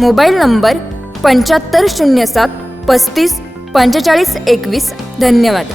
mobile number पंच्याहत्तर शून्य सात पस्तीस पंचेचाळीस एकवीस. धन्यवाद.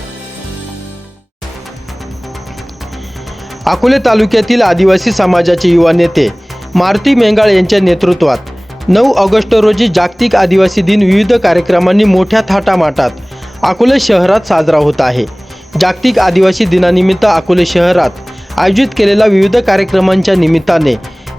अकोले तालुक्यातील आदिवासी समाजाचे युवा नेते मारुती मेंगाळ यांच्या नेतृत्वात नऊ ऑगस्ट रोजी जागतिक आदिवासी दिन विविध कार्यक्रमांनी मोठ्या थाटामाटात अकोले शहरात साजरा होत आहे. जागतिक आदिवासी दिनानिमित्त अकोले शहरात आयोजित केलेल्या विविध कार्यक्रमांच्या निमित्ताने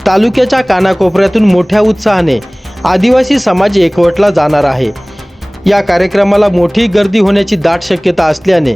तालुक्याच्या कानाकोपऱ्यातून मोठ्या उत्साहाने आदिवासी समाज एकवटला जाणार आहे. या कार्यक्रमाला मोठी गर्दी होण्याची दाट शक्यता असल्याने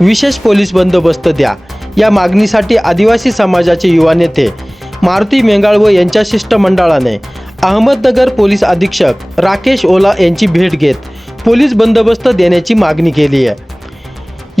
विशेष पोलीस बंदोबस्त द्या. या मागणीसाठी आदिवासी समाजाचे युवा नेते मारुती मेंगाळ व यांच्या शिष्टमंडळाने अहमदनगर पोलीस अधीक्षक राकेश ओला यांची भेट घेत पोलीस बंदोबस्त देण्याची मागणी केली आहे.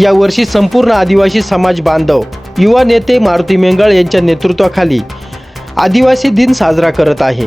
यावर्षी संपूर्ण आदिवासी समाज बांधव युवा नेते मारुती मेंगाळ यांच्या नेतृत्वाखाली आदिवासी दिन साजरा करत आहे.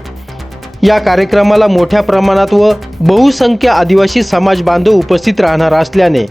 या कार्यक्रमाला मोठ्या प्रमाणात व बहुसंख्य आदिवासी समाज बांधव उपस्थित राहणार असल्याने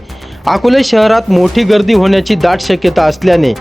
अकोले शहरात मोठी गर्दी होण्याची दाट शक्यता असल्याने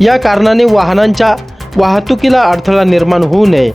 या कारणाने वाहनांच्या वाहतुकीला अडथळा निर्माण होऊ नये.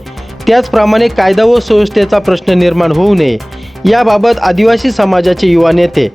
त्याचप्रमाणे कायदा व सुव्यवस्थेचा प्रश्न निर्माण होऊ नये. याबाबत आदिवासी समाजाचे युवा नेते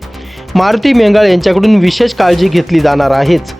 मारुती मेंगाळ यांच्याकडून विशेष काळजी घेतली जाणार आहेच.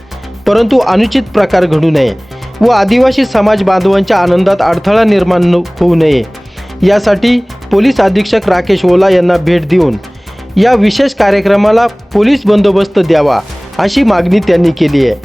परंतु अनुचित प्रकार घडू नये व आदिवासी समाज बांधवांच्या आनंदात अडथळा निर्माण न- होऊ नये. यासाठी पोलीस अधीक्षक राकेश ओला यांना भेट देऊन या विशेष कार्यक्रमाला पोलीस बंदोबस्त द्यावा अशी मागणी त्यांनी केली आहे.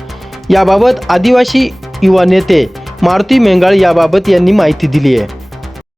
याबाबत आदिवासी युवा नेते मारुती मेंगाळ याबाबत यांनी माहिती दिली आहे.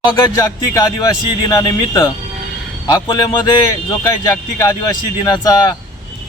ऑगस्ट जागतिक आदिवासी दिनानिमित्त अकोल्यामध्ये जो काही जागतिक आदिवासी दिनाचा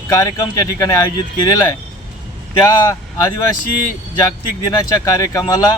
कार्यक्रम त्या ठिकाणी आयोजित केलेला आहे त्या आदिवासी जागतिक दिनाच्या कार्यक्रमाला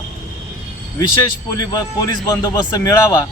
विशेष पोली ब पोलीस बंदोबस्त मिळावा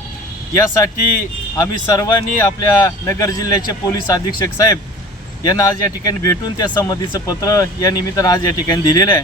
यासाठी आम्ही सर्वांनी आपल्या नगर जिल्ह्याचे पोलीस अधीक्षक साहेब यांना आज या ठिकाणी भेटून त्या संबंधीचं पत्र या निमित्तानं आज या ठिकाणी दिलेलं आहे.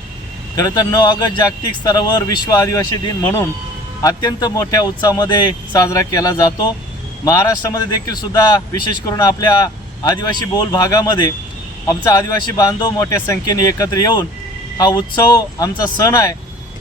खरं तर नऊ ऑगस्ट जागतिक स्तरावर विश्व आदिवासी दिन म्हणून अत्यंत मोठ्या उत्साहामध्ये साजरा केला जातो. महाराष्ट्रामध्ये देखील सुद्धा विशेष करून आपल्या आदिवासी बोल भागामध्ये आमचा आदिवासी बांधव मोठ्या संख्येने एकत्र येऊन हा उत्सव आमचा सण आहे.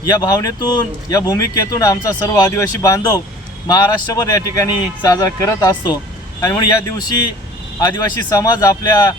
या भावनेतून या भूमिकेतून आमचा सर्व आदिवासी बांधव महाराष्ट्रभर या ठिकाणी साजरा करत असतो. आणि म्हणून या दिवशी आदिवासी समाज आपल्या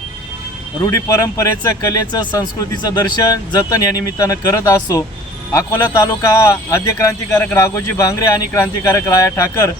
रूढी परंपरेचं कलेचं संस्कृतीचं दर्शन जतन या निमित्तानं करत असतो. अकोला तालुका हा आद्य क्रांतिकारक राघोजी भांगरे आणि क्रांतिकारक राया ठाकर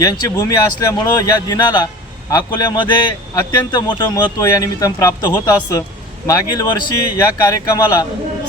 यांची भूमी असल्यामुळं या दिनाला अकोल्यामध्ये अत्यंत मोठं महत्त्व या निमित्तानं प्राप्त होत असतं. मागील वर्षी या कार्यक्रमाला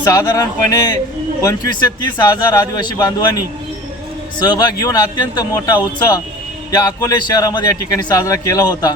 साधारणपणे पंचवीस ते तीस हजार आदिवासी बांधवांनी सहभाग घेऊन अत्यंत मोठा उत्साह या अकोले शहरामध्ये या ठिकाणी साजरा केला होता.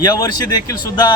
यावर्षी देखील सुद्धा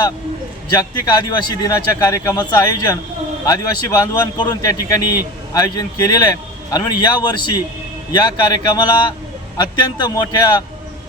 जागतिक आदिवासी दिनाच्या कार्यक्रमाचं आयोजन आदिवासी बांधवांकडून त्या ठिकाणी आयोजन केलेलं आहे. आणि म्हणून यावर्षी या कार्यक्रमाला अत्यंत मोठ्या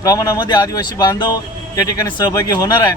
प्रमाणामध्ये आदिवासी बांधव त्या ठिकाणी सहभागी होणार आहे.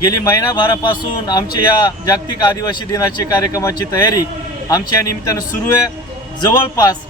गेली महिनाभरापासून आमच्या या जागतिक आदिवासी दिनाची कार्यक्रमाची तयारी आमच्या या निमित्तानं सुरू आहे. जवळपास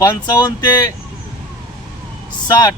पंचावन्न ते साठ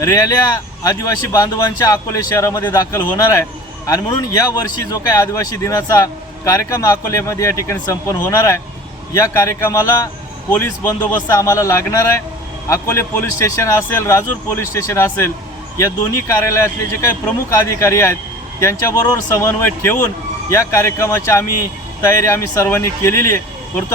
रॅल्या आदिवासी बांधवांच्या अकोले शहरामध्ये दाखल होणार आहे. आणि म्हणून या वर्षी जो काही आदिवासी दिनाचा कार्यक्रम अकोल्यामध्ये या ठिकाणी संपन्न होणार आहे या कार्यक्रमाला पोलीस बंदोबस्त आम्हाला लागणार आहे. अकोले पोलीस स्टेशन असेल राजूर पोलीस स्टेशन असेल या दोन्ही कार्यालयातले जे काही प्रमुख अधिकारी आहेत त्यांच्याबरोबर समन्वय ठेवून या कार्यक्रमाच्या आम्ही तयारी आम्ही सर्वांनी केलेली आहे. परंतु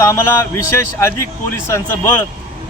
आम्हाला विशेष अधिक पोलिसांचं बळ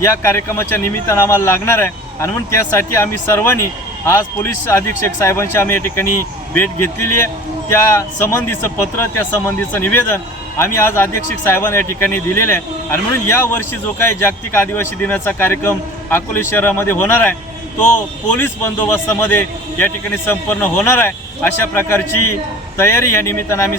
या कार्यक्रमाच्या निमित्तानं आम्हाला लागणार आहे. आणि म्हणून त्यासाठी आम्ही सर्वांनी आज पोलीस अधीक्षक साहेबांची आम्ही या ठिकाणी भेट घेतलेली आहे. त्या संबंधीचं पत्र त्या संबंधीचं निवेदन आम्ही आज अधीक्षक साहेबांना या ठिकाणी दिलेलं आहे. आणि म्हणून या वर्षी जो काही जागतिक आदिवासी दिनाचा कार्यक्रम अकोले शहरामध्ये होणार आहे तो पोलीस बंदोबस्तामध्ये या ठिकाणी संपन्न होणार आहे. अशा प्रकारची तयारी या निमित्तानं आम्ही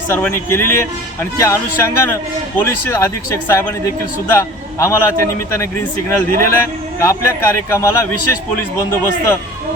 सर्वांनी केलेली आहे. आणि त्या अनुषंगानं पोलीस अधीक्षक साहेबांनी देखील सुद्धा आम्हाला त्या निमित्ताने ग्रीन सिग्नल दिलेला आहे. का आपल्या कार्यक्रमाला विशेष पोलीस बंदोबस्त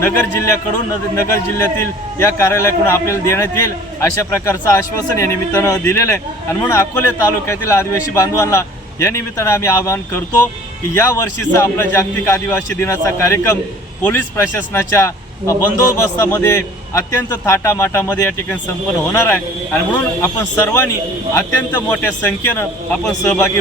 नगर जिल्ह्याकडून नगर जिल्ह्यातील या कार्यालयाकडून आपल्याला देण्यात येईल अशा प्रकारचं आश्वासन या निमित्तानं दिलेलं आहे. आणि म्हणून अकोले तालुक्यातील आदिवासी बांधवांना या निमित्तानं आम्ही आवाहन करतो की या वर्षीचा आपला जागतिक आदिवासी दिनाचा कार्यक्रम पोलीस प्रशासनाच्या बंदोबस्तामध्ये अत्यंत थाटामाटामध्ये या ठिकाणी संपन्न होणार आहे. आणि म्हणून आपण सर्वांनी अत्यंत मोठ्या संख्येनं आपण सहभागी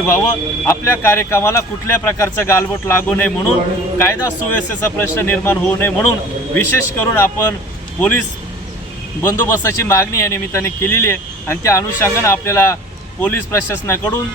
व्हावं. आपल्या कार्यक्रमाला कुठल्या प्रकारचं गालबोट लागू नये म्हणून कायदा सुव्यवस्थेचा प्रश्न निर्माण होऊ नये म्हणून विशेष करून आपण पोलीस बंदोबस्ताची मागणी या निमित्ताने केलेली आहे. आणि त्या अनुषंगानं आपल्याला पोलीस प्रशासनाकडून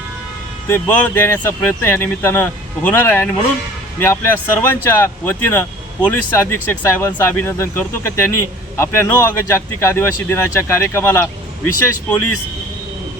ते बळ देण्याचा प्रयत्न या निमित्तानं होणार आहे. आणि म्हणून मी आपल्या सर्वांच्या वतीनं पोलीस अधीक्षक साहेबांचं अभिनंदन करतो की त्यांनी आपल्या नऊ ऑगस्ट जागतिक आदिवासी दिनाच्या कार्यक्रमाला विशेष पोलीस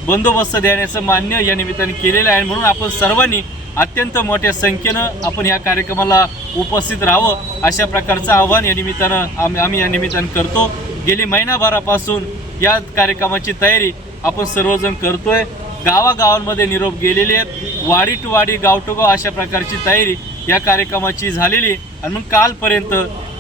बंदोबस्त देण्याचं मान्य या निमित्ताने केलेलं आहे. आणि म्हणून आपण सर्वांनी अत्यंत मोठ्या संख्येनं आपण या कार्यक्रमाला उपस्थित राहावं अशा प्रकारचं आव्हान या निमित्तानं आम्ही आम्ही या निमित्तानं करतो. गेली महिनाभरापासून या कार्यक्रमाची तयारी आपण सर्वजण करतोय. गावागावांमध्ये निरोप गेलेले आहेत. वाडी टू वाडी गाव टू गाव अशा प्रकारची तयारी या कार्यक्रमाची झालेली आहे. आणि मग कालपर्यंत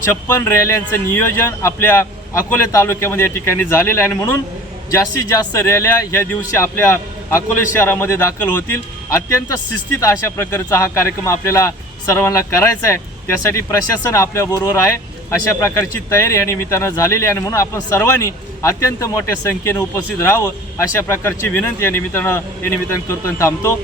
छप्पन रॅल्यांचं नियोजन आपल्या अकोले तालुक्यामध्ये या ठिकाणी झालेलं आहे. आणि म्हणून जास्तीत जास्त रॅल्या ह्या दिवशी आपल्या अकोले शहरामध्ये दाखल होतील. अत्यंत शिस्तीत अशा प्रकारचा हा कार्यक्रम आपल्याला सर्वांना करायचा आहे. त्यासाठी प्रशासन आपल्याबरोबर आहे. अशा प्रकारची तयारी या निमित्तानं झालेली आहे आणि म्हणून आपण सर्वांनी अत्यंत मोठ्या संख्येनं उपस्थित राहावं अशा प्रकारची विनंती या निमित्तानं या निमित्तानं करतो आणि थांबतो.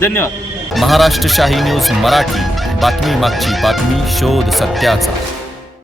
धन्यवाद. महाराष्ट्र शाही न्यूज मराठी. बातमी मागची बातमी शोध सत्याचा.